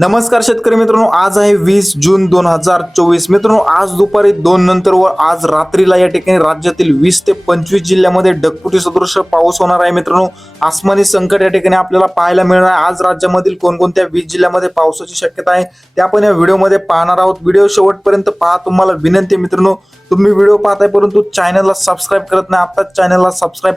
नमस्कार शेतकरी मित्रांनो आज आहे वीस जून दोन हजार चोवीस. मित्रांनो आज दुपारी दोन नंतर व आज रात्रीला या ठिकाणी राज्यातील वीस ते पंचवीस जिल्ह्यामध्ये ढगफुटी सदृश पाऊस होणार आहे मित्रांनो. आसमानी संकट या ठिकाणी आपल्याला पाहायला मिळणार आहे. आज राज्यामधील कोणकोणत्या वीस जिल्ह्यामध्ये पावसाची शक्यता आहे ते आपण या व्हिडिओमध्ये पाहणार आहोत. व्हिडिओ शेवटपर्यंत पहा. तुम्हाला विनंती मित्रांनो तुम्ही व्हिडिओ पाहताय परंतु चॅनलला सबस्क्राईब करत नाही आत्ताच चॅनलला सबस्क्राईब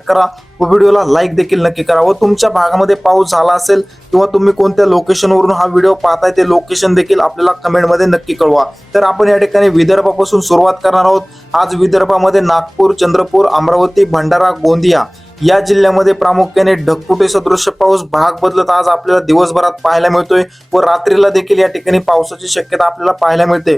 करा व व्हिडिओला लाईक देखील नक्की करा. व तुमच्या भागामध्ये पाऊस झाला असेल किंवा तुम्ही कोणत्या लोकेशनवरून हा व्हिडिओ पाहताय ते लोकेशन देखील आपल्याला कमेंटमध्ये नक्की कळवा. तर आपण या ठिकाणी विदर्भापासून सुरुवात करणार आहोत. आज विदर्भामध्ये नागपूर चंद्रपूर अमरावती भंडारा गोंदिया या जिल्ह्यामध्ये प्रामुख्याने ढगफुटी सदृश्य पाऊस भाग बदलत आज आपल्याला दिवसभरात पाहायला मिळतोय व रात्रीला देखील या ठिकाणी पावसाची शक्यता आपल्याला पाहायला मिळते.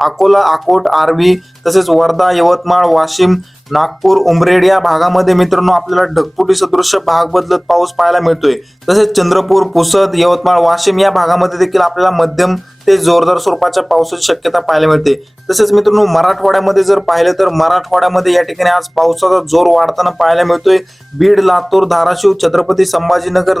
अकोला अकोट आर्वी तसेच वर्धा यवतमाळ वाशिम नागपूर उमरेड या भागामध्ये मित्रांनो आपल्याला ढगफुटी सदृश्य भाग बदलत पाऊस पाहायला मिळतोय. तसेच चंद्रपूर पुसद यवतमाळ वाशिम या भागामध्ये देखील आपल्याला मध्यम ते जोरदार स्वरूपाच्या पावसाची शक्यता पाहायला मिळते. तसेच मित्रांनो मराठवाड्यामध्ये जर पाहिलं तर मराठवाड्यामध्ये या ठिकाणी आज पावसाचा जोर वाढताना पाहायला मिळतोय. बीड लातूर धाराशिव छत्रपती संभाजीनगर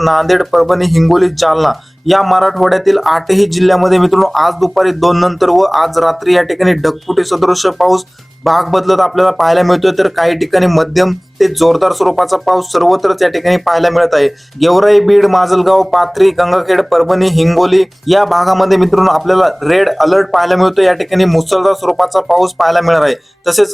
नांदेड परभणी हिंगोली जालना या मराठवाड्यातील आठही जिल्ह्यामध्ये मित्रांनो आज दुपारी दोन नंतर व आज रात्री या ठिकाणी ढगफुटी सदृश्य पाऊस भाग बदलत आपल्याला पाहायला मिळतोय तर काही ठिकाणी मध्यम ते जोरदार स्वरूपाचा पाऊस सर्वत्रच या ठिकाणी पाहायला मिळत आहे. गेवराई बीड माजलगाव पाथरी गंगाखेड परभणी हिंगोली या भागामध्ये मित्रांनो आपल्याला रेड अलर्ट पाहायला मिळतो या ठिकाणी मुसळधार स्वरूपाचा पाऊस पाहायला मिळणार आहे. तसेच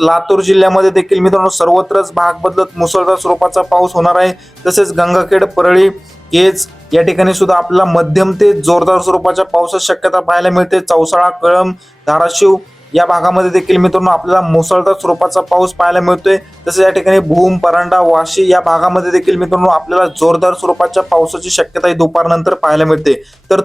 लातूर जिल्ह्यामध्ये देखील मित्रांनो सर्वत्रच भाग बदलत मुसळधार स्वरूपाचा पाऊस होणार आहे. तसेच गंगाखेड परळी केज या ठिकाणी सुद्धा आपल्याला मध्यम ते जोरदार स्वरूपाच्या पावसाची शक्यता पाहायला मिळते. चौसाळा कळम धाराशिव या भागामध्ये देखील मित्रांनो आपल्याला मुसळधार स्वरूपाचा पाऊस पाहायला मिळतोय. तसेच या ठिकाणी भूम परांडा वाशी या भागामध्ये देखील मित्रांनो आपल्याला जोरदार स्वरूपाच्या पावसाची शक्यता ही दुपारनंतर पाहायला मिळते. तर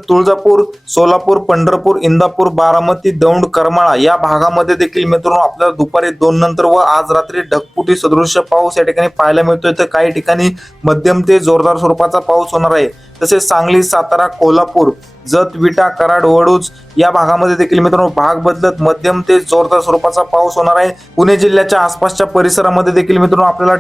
तुळजापूर सोलापूर पंढरपूर इंदापूर बारामती दौंड करमाळा या भागामध्ये देखील मित्रांनो आपल्याला दुपारी दोन नंतर व आज रात्री ढकपुटी सदृश्य पाऊस या ठिकाणी पाहायला मिळतोय. तर काही ठिकाणी मध्यम ते जोरदार स्वरूपाचा पाऊस होणार आहे. तसेच सांगली सातारा कोल्हापूर जत विटा कराड वडूज या भागामध्ये देखील मित्रांनो भाग बदलत मध्यम ते जोरदार स्वरूपाचा पाऊस होणार आहे. पुणे जिल्ह्याच्या आसपासच्या परिसरामध्ये देखील मित्रांनो आपल्याला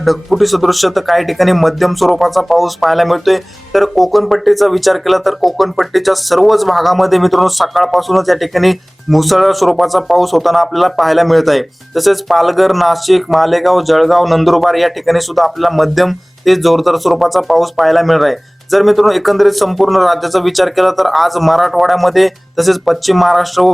ढगफुटी सदृश्य तर काही ठिकाणी मध्यम स्वरूपाचा पाऊस पाहायला मिळतोय. तर कोकण पट्टीचा विचार केला तर कोकण पट्टीच्या सर्वच भागामध्ये मित्रांनो सकाळपासूनच या ठिकाणी मुसळधार स्वरूपाचा पाऊस होताना आपल्याला पाहायला मिळत आहे. तसेच पालघर नाशिक मालेगाव जळगाव नंदुरबार या ठिकाणी सुद्धा आपल्याला मध्यम ते जोरदार स्वरूपाचा पाऊस पाहायला मिळणार आहे. जर मित्रांनो एकंदरीत संपूर्ण राज्याचा विचार केला तर आज मराठवाड्यामध्ये तसेच पश्चिम महाराष्ट्र व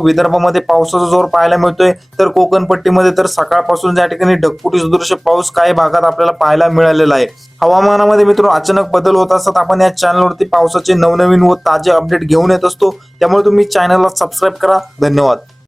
विदर्भामध्ये पावसाचा जोर पाहायला मिळतोय. तर कोकणपट्टीमध्ये तर सकाळपासून या ठिकाणी ढगपुटी सदृश्य पाऊस काही भागात आपल्याला पाहायला मिळालेला आहे. हवामानामध्ये मित्रांनो अचानक बदल होत असतात. आपण या चॅनलवरती पावसाचे नवनवीन व ताजे अपडेट घेऊन येत असतो. त्यामुळे तुम्ही चॅनलला सबस्क्राईब करा. धन्यवाद.